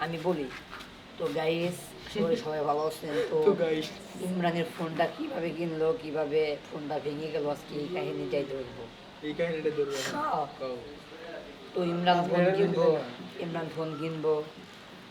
আমি বলি তো গাইস সবাই ভালো আছেন তো ইমরানের ফোনটা কীভাবে কিনলো কীভাবে ফোনটা ভেঙে গেল আজকে এই কাহিনীটাই ধরবো। এই কাহিনীটা ধরবে না হ্যাঁ। তো ইমরান ফোন কিনবো ইমরান ফোন কিনবো।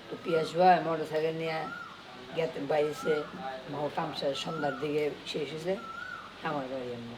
তো পিয়াস ভাই মোটর সাইকেল নিয়ে গেতে বাইরেছে কামসার সন্ধ্যার দিকে শেষ হয়েছে আমার বাড়ি আমরা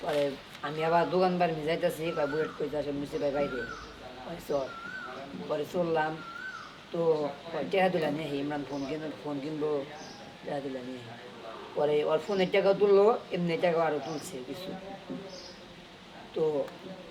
পরে আমি আবার দোকান বাড়ি যাইতেছি কয় বুয়েট করতে আসে মুসি ভাই বাইরে? পরে চল। পরে চললাম তো টেহা তুলে নিয়ে ইমরান ফোন কিনবো ফোন কিনবো টেহা তুলে নিয়ে পরে ওর ফোনের টাকা তুললো, এমনি টাকা আরও তুলছে কিছু। তো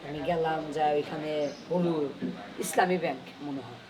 আমি গেলাম যা ওইখানে হলু ইসলামী ব্যাংক মনে হয়।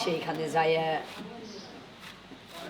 সেইখানে যাইয়া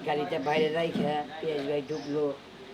গাড়িটা বাইরে রাইখা, পেঁয়াজ ভাই ঢুকলো।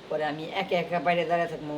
পরে আমি একা একা বাইরে দাঁড়িয়ে থাকব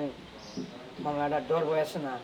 মামলাটা ডর বয় আছে না।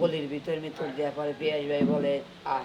গলির ভিতর ভিতর দেওয়ার পরে পেঁয়াজ ভাই বলে আর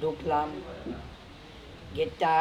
ঢুকলাম, গেটটা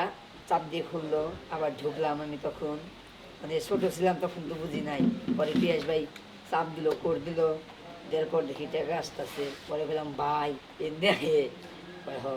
চাপ দিয়ে খুললো, আবার ঢুকলাম আমি তখন। মানে ছোট ছিলাম তখন তো বুঝি নাই। পরে পিয়াস ভাই চাপ দিল, কর দিল। দেওয়ার পর দেখি টাকা আসতেছে। পরে বললাম, ভাই, এ দেখে হ।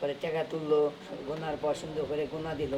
পরে টাকা তুললো, গোনার পর সুন্দর করে গোনা দিল।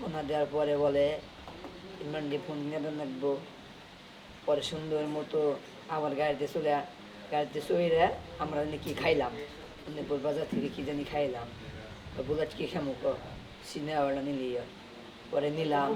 গোনা দেওয়ার পরে বলে, ইমরান দিয়ে ফোন নেবেন রাখব পরে সুন্দর মতো আবার গাড়িতে চলে গাড়িতে চলে আমরা নাকি খাইলাম। অনেকপুর বাজার থেকে কি জানি খাইলাম। বুলাট কি খামো ক? সিনে আওয়ালা নিলি পরে নিলাম।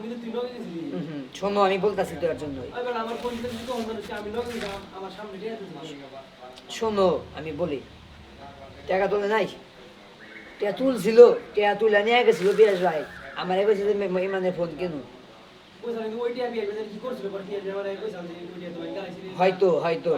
শোনো আমি বলতাছি তোর আমার আমার দিছিস। শোনো আমি বলি টাকা তোলে নাই? টাকা তুলছিল টাকা তুলে নিয়ে গেছিল বিয়াস ভাই। আমার কইছে যে ইমানে ফোন কেন হয়তো হয়তো।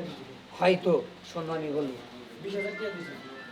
দিছিল। হয়তো শোনো আমি বলি।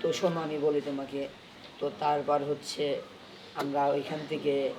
তো শোনো আমি বলি তোমাকে তো তারপর হচ্ছে আমরা ওইখান থেকে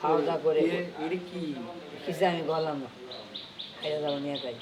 খাওয়া করে কিছু আমি বললাম না। খাইয়া যাব নিয়ে খাই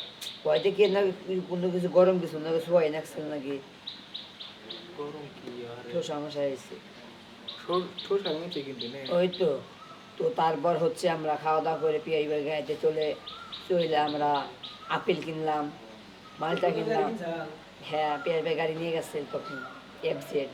হয়তো কি না কোনো কিছু গরম কিছু না কিছু হয় না নাকি? গরম কি আরে? তো সমস্যা হয়েছে ওই তো। তো তারপর হচ্ছে আমরা খাওয়া দাওয়া করে পিয়াই বাই গাড়িতে চলে চলে আমরা আপেল কিনলাম মালটা কিনলাম। হ্যাঁ পিয়াই বাই গাড়ি নিয়ে গেছে তখন এফজেড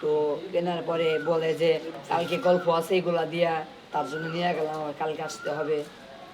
তো কেনার পরে বলে যে কালকে গল্প আছে এগুলা দিয়া তার জন্য নিয়ে গেলাম আমার কালকে আসতে হবে।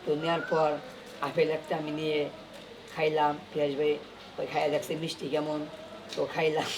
তো নেওয়ার পর আপেল একটা আমি নিয়ে খাইলাম পিয়াজ ভাই ওই খাইয়া দেখছে মিষ্টি কেমন তো খাইলাম।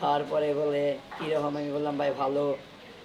খাওয়ার পরে বলে কীরকম আমি বললাম ভাই ভালো।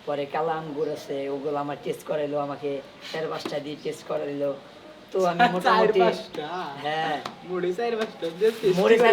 পরে কালা আঙ্গুর আছে ওগুলো আমার টেস্ট করাইলো আমাকে চার পাঁচটা দিয়ে টেস্ট করাইলো। তো আমি মোটামুটি হ্যাঁ। মুড়ি চার পাঁচটা দিয়ে।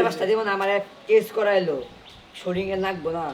পাঁচটা আমার টেস্ট করাইলো। শরীরে লাগবো না।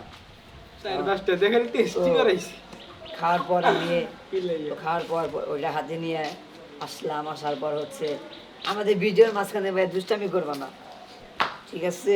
চার পাঁচটা দেখেন টেস্টি করাইছি। খাওয়ার পর নিয়ে খাওয়ার পর ওইটা হাতে নিয়ে আসলাম। আসার পর হচ্ছে আমাদের ভিডিওর মাঝখানে ভাই দুষ্টামি করবা না। ঠিক আছে?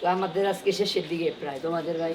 তো আমাদের আজকে শেষের দিকে প্রায়। তোমাদের ভাই?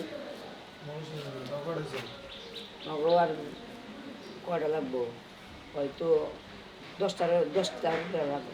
আর কয়টা লাগবো? হয়তো দশটার দশটার লাগবে?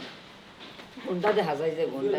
ঘণ্টা দেখা যায় যে ঘণ্টা।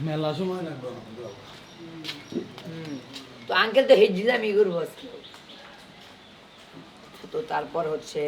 মেলা সময় লাগবে তো। আঙ্কেল তো ই করব আজকে। তো তারপর হচ্ছে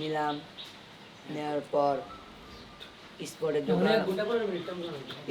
নিলাম নেওয়ার পর স্পটে মানে ঢুকলাম।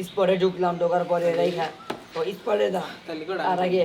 স্পটে ঢুকলাম ঢোকার পরে রেখা ও স্পটে দাম তার আগে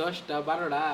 দশটা বারোটা?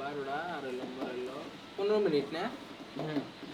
বারোটা আর এলো বারো পনেরো মিনিট না?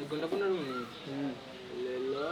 এক ঘণ্টা পনেরো মিনিট। এলো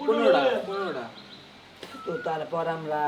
পনেরোটা পনেরোটা। তো তারপর আমরা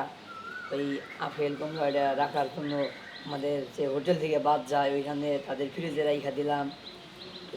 ওই আপেল কমলাটা রাখার জন্য আমাদের যে হোটেল থেকে বাদ যায়, ওইখানে তাদের ফ্রিজে রাইখা দিলাম।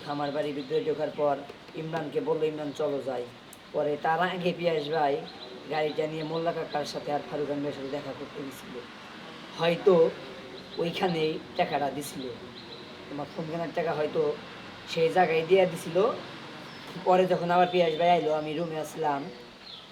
খামার বাড়ি ভিতরে ঢোকার পর ইমরানকে বলল, ইমরান, চলো যাই। পরে তার আগে পিয়াস ভাই গাড়িটা নিয়ে মোল্লা কাকার সাথে আর ফারুক আহমেদের সাথে দেখা করতে গেছিল। হয়তো ওইখানেই টাকাটা দিছিল। তোমার ফোন কেনার টাকা হয়তো সেই জায়গায় দিয়ে দিছিল। পরে যখন আবার পিয়াস ভাই আইলো, আমি রুমে আসলাম।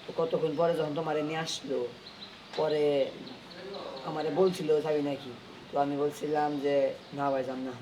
তো কতক্ষণ পরে যখন তোমার নিয়ে আসলো, পরে আমারে বলছিল, যাবি নাকি? তো আমি বলছিলাম যে না ভাই যান না।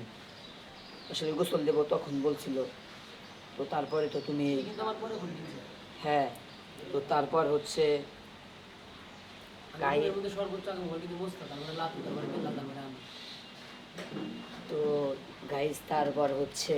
আসলে গোসল দেবো তখন বলছিল। তো তারপরে তো তুমি হ্যাঁ তো তারপর হচ্ছে তো গাইজ তারপর হচ্ছে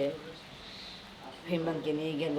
ইমরানকে নিয়ে গেল।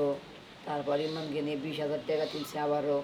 তারপর ইমরানকে নিয়ে বিশ হাজার টাকা তুলছে আবারও।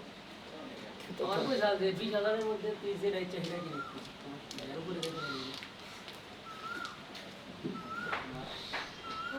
বিশ হাজারের মধ্যে